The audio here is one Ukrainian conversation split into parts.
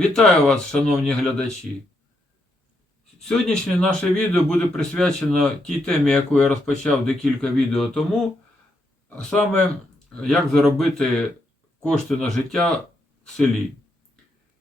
Вітаю вас, шановні глядачі. Сьогоднішнє наше відео буде присвячено тій темі, яку я розпочав декілька відео тому, а саме як заробити кошти на життя в селі.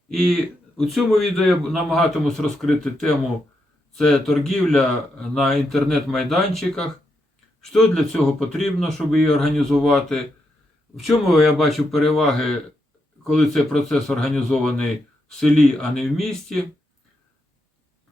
І у цьому відео я намагатимусь розкрити тему це торгівля на інтернет-майданчиках. Що для цього потрібно, щоб її організувати? В чому я бачу переваги, коли цей процес організований в селі, а не в місті?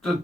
Та,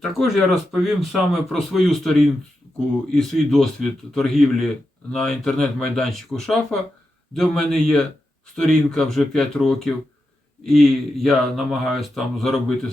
також я розповім саме про свою сторінку і свій досвід торгівлі на інтернет-майданчику Шафа, де в мене є сторінка вже 5 років, і я намагаюся там заробити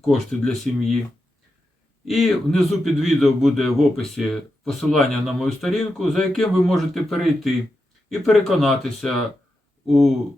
кошти для сім'ї. І внизу під відео буде в описі посилання на мою сторінку, за яким ви можете перейти і переконатися у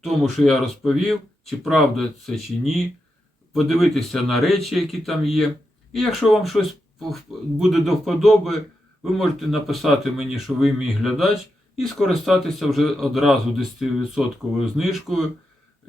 тому, що я розповів, чи правда це чи ні, подивитися на речі, які там є. І якщо вам щось буде до вподоби, ви можете написати мені, що ви мій глядач, і скористатися вже одразу 10% знижкою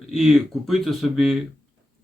і купити собі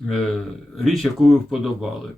е, річ, яку ви вподобали.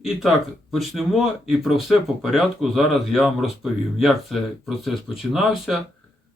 І так, почнемо і про все по порядку зараз я вам розповім, як цей процес починався,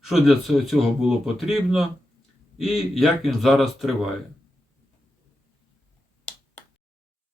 що для цього було потрібно і як він зараз триває.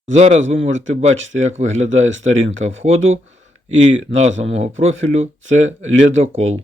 Зараз ви можете бачити, як виглядає сторінка входу, і назва мого профілю це Ледокол.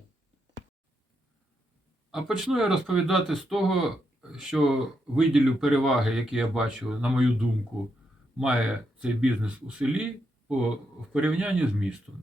А почну я розповідати з того, що виділю переваги, які я бачу, на мою думку, має цей бізнес у селі по, в порівнянні з містом.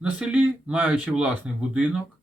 На селі, маючи власний будинок,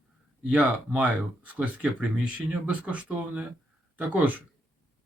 я маю складське приміщення безкоштовне, також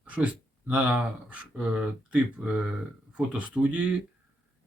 щось на е, тип е, фотостудії,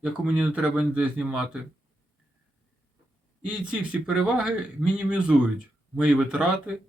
яку мені не треба ніде знімати. І ці всі переваги мінімізують мої витрати,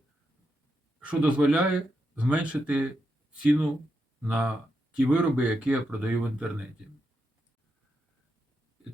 що дозволяє зменшити ціну на ті вироби, які я продаю в інтернеті.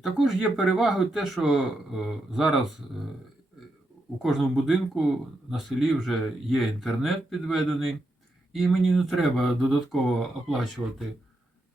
Також є перевагою те, що е, зараз у кожному будинку на селі вже є інтернет підведений, і мені не треба додатково оплачувати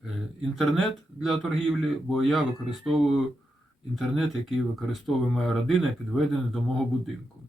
е, інтернет для торгівлі, бо я використовую інтернет, який використовує моя родина, підведений до мого будинку.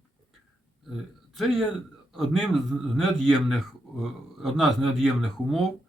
Це є одним з неод'ємних, одна з неод'ємних умов.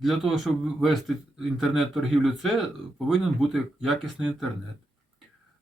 Для того, щоб вести інтернет-торгівлю, це повинен бути якісний інтернет.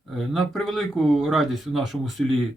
На превелику радість у нашому селі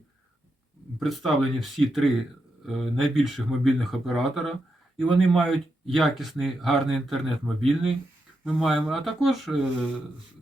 представлені всі три найбільших мобільних оператора, і вони мають якісний, гарний інтернет мобільний. Ми маємо, а також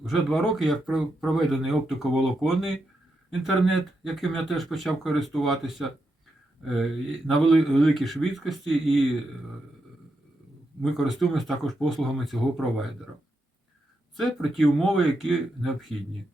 вже два роки, як проведений оптиковолоконний інтернет, яким я теж почав користуватися на великій швидкості і ми користуємося також послугами цього провайдера. Це про ті умови, які необхідні.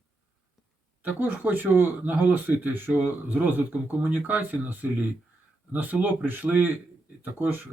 Також хочу наголосити, що з розвитком комунікацій на селі на село прийшли також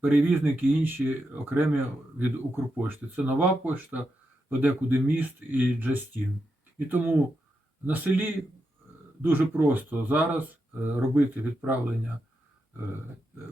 перевізники інші окремі від Укрпошти. Це нова пошта, подекуди міст і Джастін. І тому на селі дуже просто зараз робити відправлення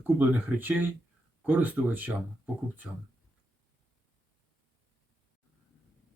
куплених речей користувачам, покупцям.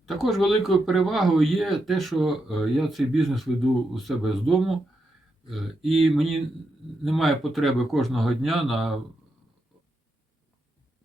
Також великою перевагою є те, що я цей бізнес веду у себе з дому, і мені немає потреби кожного дня на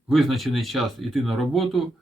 визначений час йти на роботу.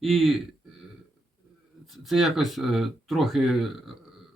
І це якось трохи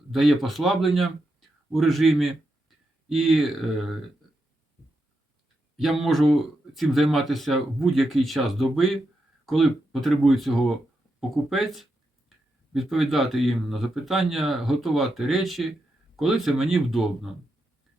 дає послаблення у режимі. І я можу цим займатися в будь-який час доби, коли потребує цього покупець, відповідати їм на запитання, готувати речі, коли це мені вдобно.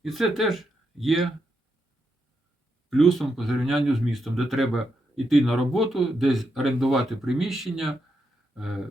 І це теж є плюсом по зрівнянню з містом, де треба йти на роботу, десь орендувати приміщення,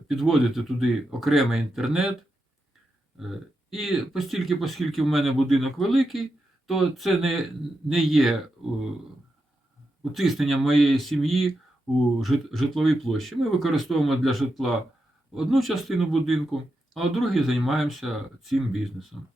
підводити туди окремий інтернет. І постільки, оскільки в мене будинок великий, то це не не є утиснення моєї сім'ї у житловій площі. Ми використовуємо для житла одну частину будинку, а у другій займаємося цим бізнесом.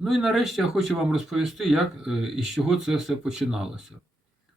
Ну і нарешті я хочу вам розповісти, як і з чого це все починалося.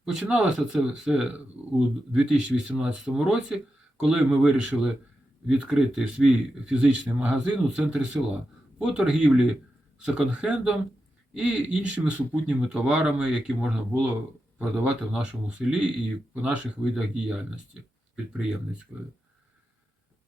Починалося це все у 2018 році, коли ми вирішили відкрити свій фізичний магазин у центрі села по торгівлі секонд-хендом і іншими супутніми товарами, які можна було продавати в нашому селі і по наших видах діяльності підприємницької.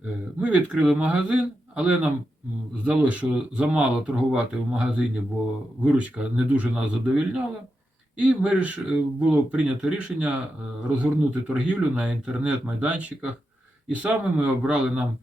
Е, Ми відкрили магазин, але нам здалося, що замало торгувати в магазині, бо виручка не дуже нас задовільняла. І е, було прийнято рішення е, розгорнути торгівлю на інтернет-майданчиках. І саме ми обрали нам,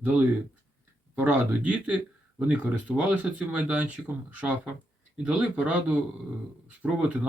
дали пораду діти, вони користувалися цим майданчиком, шафа, і дали пораду спробувати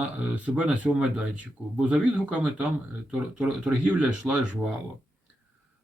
себе на цьому майданчику, бо за відгуками там тор- тор- торгівля йшла жваво.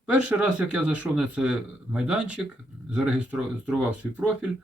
Перший раз, як я зайшов на цей майданчик, зареєстрував свій профіль,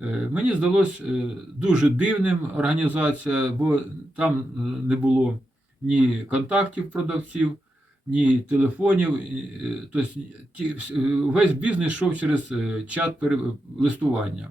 е, мені здалось е, дуже дивним організація, бо там е, не було ні контактів продавців, ні телефонів. Тобто весь бізнес йшов через чат листування.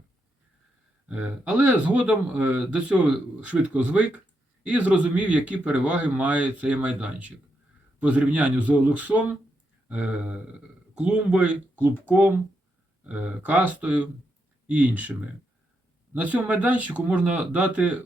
Але згодом до цього швидко звик і зрозумів, які переваги має цей майданчик. По зрівнянню з Олексом, клумбою, клубком, е, кастою і іншими. На цьому майданчику можна дати, е,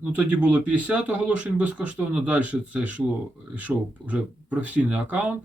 ну тоді було 50 оголошень безкоштовно, далі це йшло, йшов вже професійний аккаунт,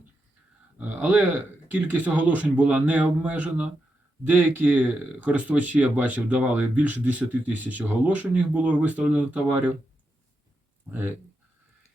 Е, але кількість оголошень була не обмежена. Деякі користувачі, я бачив, давали більше 10 тисяч оголошень, їх було виставлено товарів.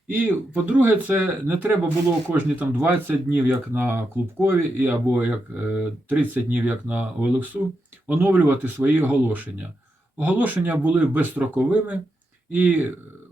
Е, І, по-друге, це не треба було кожні там 20 днів, як на Клубкові, і або як е, 30 днів, як на Олексу, оновлювати свої оголошення. Оголошення були безстроковими і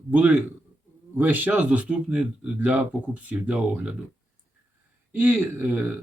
були весь час доступні для покупців, для огляду. І е,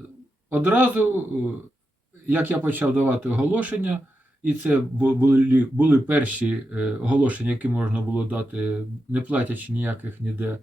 одразу, е, як я почав давати оголошення, і це були, були перші е, оголошення, які можна було дати, не платячи ніяких ніде,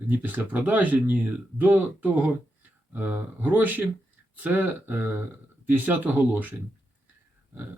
ні після продажі, ні до того. Е, Гроші це е, 50 оголошень. Е,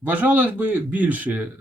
Бажалось би більше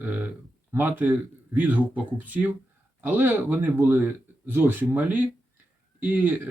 мати відгук покупців, але вони були зовсім малі. І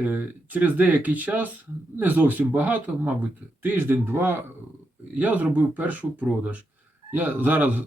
через деякий час, не зовсім багато, мабуть, тиждень-два, я зробив першу продаж. Я зараз е,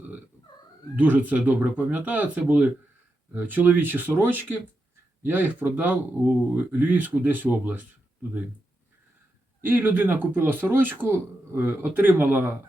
дуже це добре пам'ятаю. Це були е, чоловічі сорочки. Я їх продав у Львівську десь область туди. І людина купила сорочку, е, отримала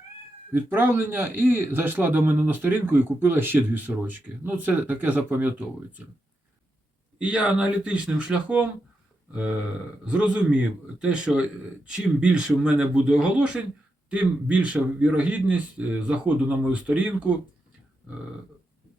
відправлення і зайшла до мене на сторінку і купила ще дві сорочки. Ну, це таке запам'ятовується. І я аналітичним шляхом е, зрозумів те, що чим більше в мене буде оголошень, тим більша вірогідність е, заходу на мою сторінку е,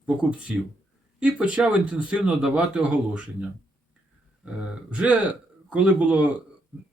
покупців. І почав інтенсивно давати оголошення. Е, вже коли було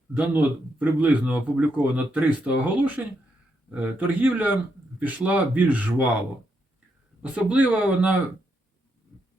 дано приблизно опубліковано 300 оголошень, торгівля пішла більш жваво. Особливо вона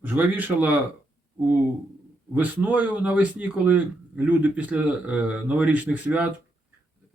жвавішала у весною навесні, коли люди після новорічних свят,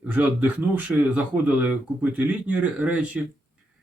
вже віддихнувши, заходили купити літні речі.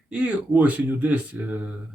І осінню, десь е,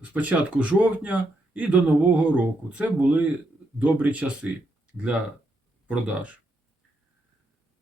з початку жовтня і до Нового року. Це були добрі часи для продаж.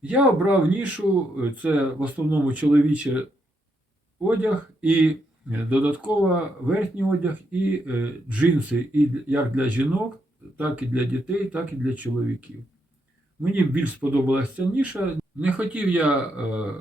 Я обрав нішу, е, це в основному чоловічий одяг і е, додатково верхній одяг і е, джинси, і як для жінок, так і для дітей, так і для чоловіків. Мені більш сподобалася ця ніша. Не хотів я е,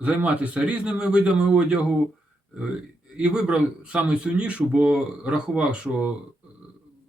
займатися різними видами одягу е, і вибрав саме цю нішу, бо рахував, що е,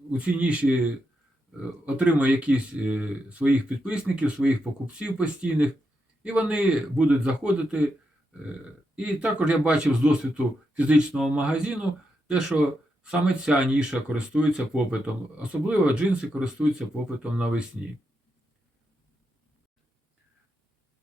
у цій ніші е, отримаю якісь е, своїх підписників, своїх покупців постійних, і вони будуть заходити. Е, І також я бачив з досвіду фізичного магазину те, що саме ця ніша користується попитом, особливо джинси користуються попитом навесні.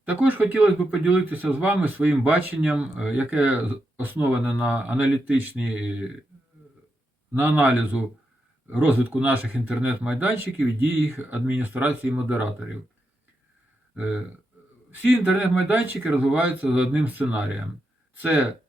Також хотілося б поділитися з вами своїм баченням, е, яке основане на аналітичній, на аналізу розвитку наших інтернет-майданчиків і дії їх адміністрації модераторів. Е, Всі інтернет-майданчики розвиваються за одним сценарієм: це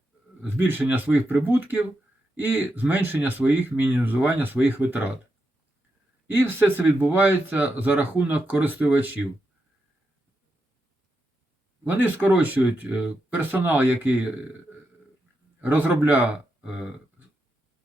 збільшення своїх прибутків і зменшення своїх мінімізування своїх витрат. І все це відбувається за рахунок користувачів. Вони скорочують е, персонал, який е, розробляє е,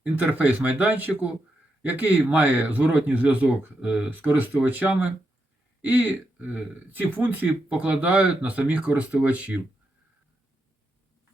інтерфейс майданчику, який має зворотній зв'язок з користувачами, і ці функції покладають на самих користувачів.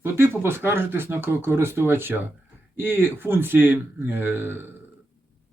По типу поскаржитись на користувача. І функції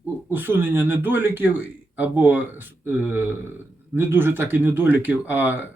усунення недоліків або не дуже так і недоліків, а,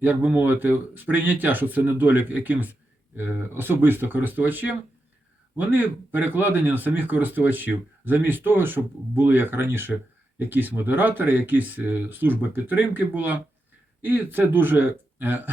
як би мовити, сприйняття, що це недолік якимсь е, особисто користувачем, вони перекладені на самих користувачів, замість того, щоб були, як раніше, якісь модератори, якісь е, служба підтримки була. І це дуже е,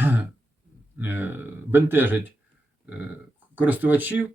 бентежить користувачів.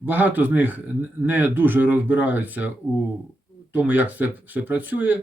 Багато з них не дуже розбираються у тому, як це все працює.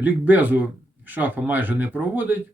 Лікбезу шафа майже не проводить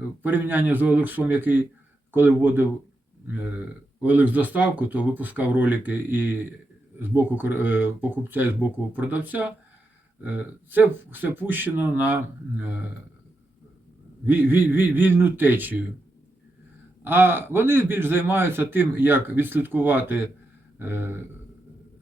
в порівнянні з OLX, який, коли вводив е, OLX доставку, то випускав ролики і з боку е, покупця, і з боку продавця. Е, Це все пущено на ві- ві- ві- вільну течію. А вони більш займаються тим, як відслідкувати,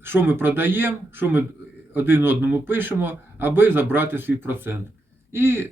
що ми продаємо, що ми один одному пишемо, аби забрати свій процент. І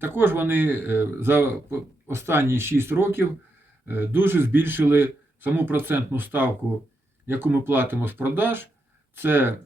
також вони е, за останні 6 років е, дуже збільшили саму процентну ставку, яку ми платимо з продаж. Це е,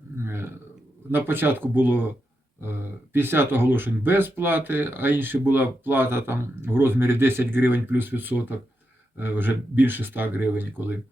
на початку було е, 50 оголошень без плати, а інше була плата там в розмірі 10 гривень плюс відсоток, вже більше 100 гривень коли.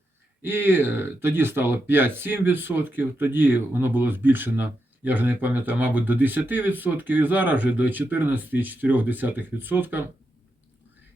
І тоді стало 5-7%, тоді воно було збільшено, я вже не пам'ятаю, мабуть, до 10%, і зараз вже до 14,4%.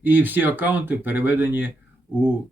І всі аккаунти переведені у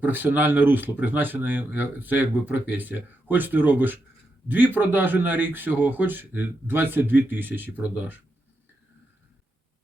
професіональне русло, призначене це якби професія. Хоч ти робиш дві продажі на рік всього, хоч е, 22 тисячі продаж.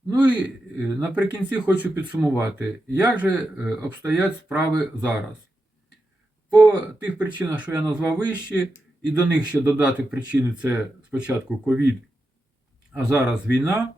Ну і е, наприкінці хочу підсумувати, як же е, обстоять справи зараз. По тих причинах, що я назвав вище, і до них ще додати причини це спочатку ковід, а зараз війна,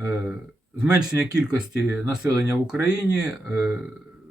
е, зменшення кількості населення в Україні, е,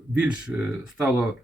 більш е, стало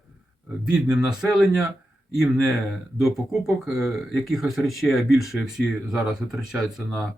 бідним населення, їм не до покупок якихось речей, а більше всі зараз витрачаються на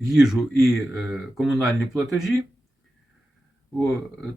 їжу і комунальні платежі,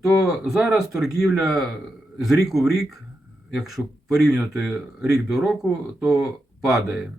то зараз торгівля з ріку в рік, якщо порівнювати рік до року, то падає.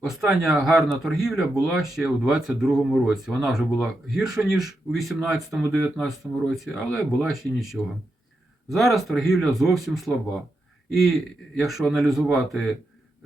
Остання гарна торгівля була ще у 2022 році. Вона вже була гірша, ніж у 2018-2019 році, але була ще нічого. Зараз торгівля зовсім слаба. І якщо аналізувати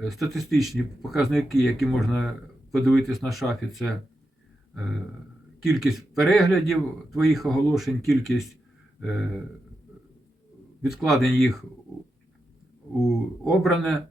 е, статистичні показники, які можна подивитись на шафі, це е, кількість переглядів твоїх оголошень, кількість е, відкладень їх у- обране,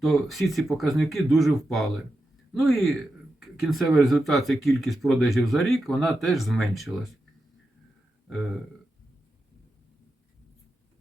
то всі ці показники дуже впали. Ну і кінцевий результат це кількість продажів за рік, вона теж зменшилась. Е,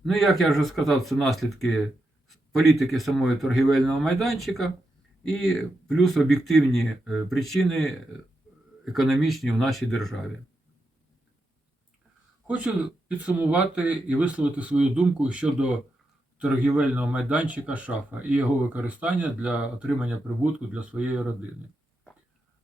Ну, як я вже сказав, це наслідки політики самого торгівельного майданчика і плюс об'єктивні е, причини е, економічні в нашій державі. Хочу підсумувати і висловити свою думку щодо торгівельного майданчика шафа і його використання для отримання прибутку для своєї родини.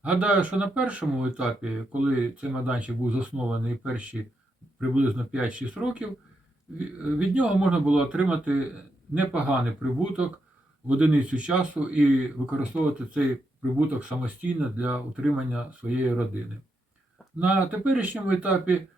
Гадаю, що на першому етапі, коли цей майданчик був заснований перші приблизно 5-6 років, від нього можна було отримати непоганий прибуток в одиницю часу і використовувати цей прибуток самостійно для утримання своєї родини. На теперішньому етапі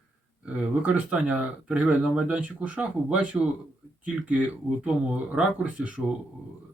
використання торгівельного майданчику шафу бачу тільки у тому ракурсі, що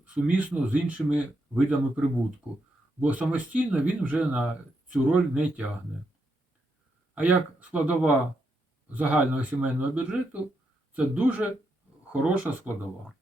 сумісно з іншими видами прибутку, бо самостійно він вже на цю роль не тягне. А як складова загального сімейного бюджету, це дуже хороша складова.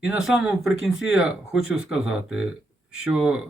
І на самому прикінці я хочу сказати, що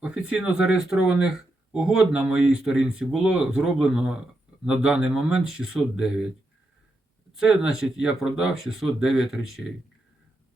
офіційно зареєстрованих угод на моїй сторінці було зроблено на даний момент 609. Це значить я продав 609 речей.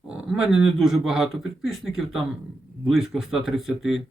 У мене не дуже багато підписників, там близько 130.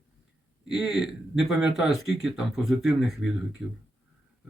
І не пам'ятаю, скільки там позитивних відгуків.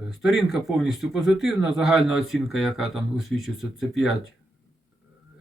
Е, Сторінка повністю позитивна, загальна оцінка, яка там висвічується, це 5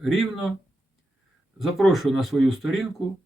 рівно. Запрошую на свою сторінку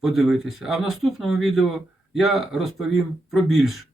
подивитися. А в наступному відео я розповім про більш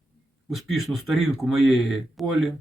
успішну сторінку моєї полі.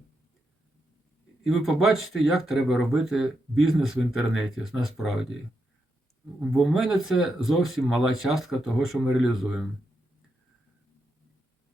І ви побачите, як треба робити бізнес в інтернеті насправді. Бо в мене це зовсім мала частка того, що ми реалізуємо.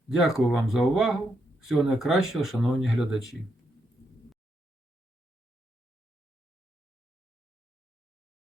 Дякую вам за увагу. Всього найкращого, шановні глядачі.